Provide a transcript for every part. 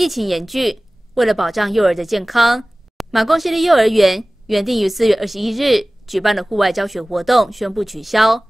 疫情严峻，为了保障幼儿的健康，马公市立幼儿园原定于四月二十一日举办的户外教学活动宣布取消。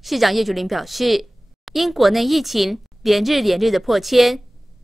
市长叶竹林表示，因国内疫情连日连日的破千，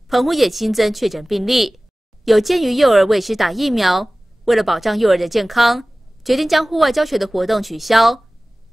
澎湖也新增确诊病例，有鉴于幼儿未施打疫苗，为了保障幼儿的健康，决定将户外教学的活动取消，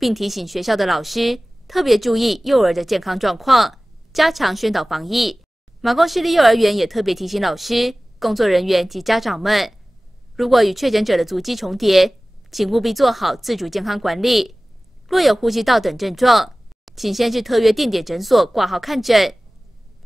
并提醒学校的老师特别注意幼儿的健康状况，加强宣导防疫。马公市立幼儿园也特别提醒老师、工作人员及家长们。如果与确诊者的足迹重叠，请务必做好自主健康管理。若有呼吸道等症状，请先至特约定点诊所挂号看诊。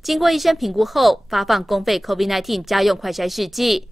经过医生评估后，发放公费 COVID-19 家用快筛试剂，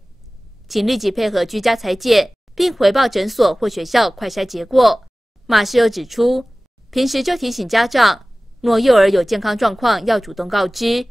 请立即配合居家裁剪，并回报诊所或学校快筛结果。马师又指出，平时就提醒家长，若幼儿有健康状况，要主动告知。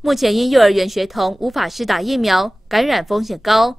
目前因幼儿园学童无法施打疫苗，感染风险高。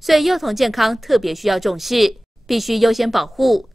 所以幼童健康特别需要重视，必须优先保护。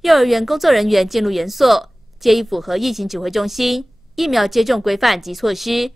幼儿园工作人员进入园所，皆宜符合疫情指挥中心疫苗接种规范及措施。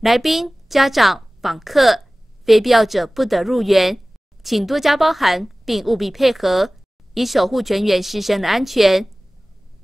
来宾、家长、访客，非必要者不得入园，请多加包涵，并务必配合，以守护全员师生的安全。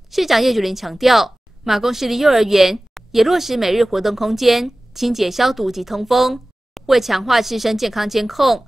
市长叶竹林强调，马公市立幼儿园也落实每日活动空间清洁消毒及通风，为强化师生健康监控。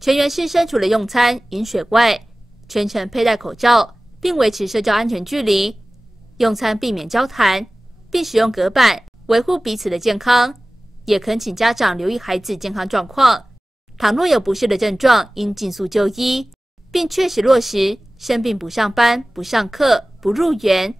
全员师生除了用餐、饮水外，全程佩戴口罩，并维持社交安全距离。用餐避免交谈，并使用隔板，维护彼此的健康。也恳请家长留意孩子健康状况，倘若有不适的症状，应尽速就医，并确实落实生病不上班、不上课、不入园。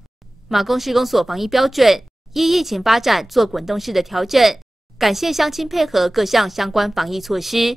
马公施工所防疫标准依疫情发展做滚动式的调整。感谢乡亲配合各项相关防疫措施。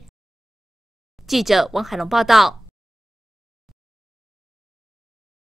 记者王海龙报道。